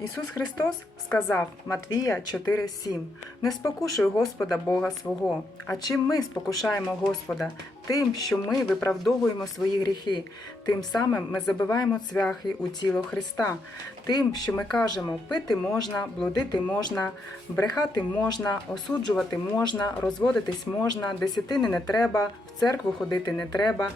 Ісус Христос сказав Матвія 4,7 Не спокушуй Господа Бога свого. А чим ми спокушаємо Господа? Тим, що ми виправдовуємо свої гріхи, тим самим ми забиваємо цвяхи у тіло Христа, тим, що ми кажемо, пити можна, блудити можна, брехати можна, осуджувати можна, розводитись можна, десятини не треба, в церкву ходити не треба.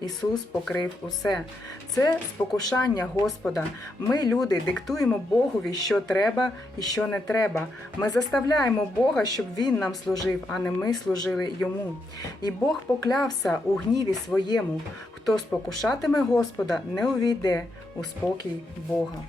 Ісус покрив усе. Це спокушання Господа. Ми, люди, диктуємо Богові, що треба і що не треба. Ми заставляємо Бога, щоб Він нам служив, а не ми служили йому. І Бог поклявся у гніві своєму. Хто спокушатиме Господа, не увійде у спокій Бога.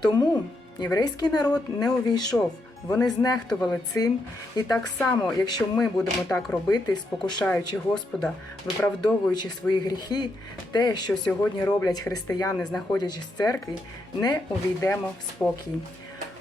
Тому єврейський народ не увійшов. Вони знехтували цим, і так само, якщо ми будемо так робити, спокушаючи Господа, виправдовуючи свої гріхи, те, що сьогодні роблять християни, знаходячись в церкві, не увійдемо в спокій.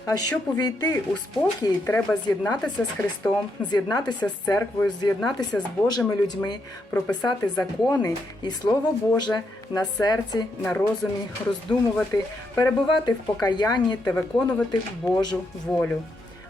А щоб увійти у спокій, треба з'єднатися з Христом, з'єднатися з церквою, з'єднатися з Божими людьми, прописати закони і Слово Боже на серці, на розумі, роздумувати, перебувати в покаянні та виконувати Божу волю.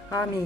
아멘.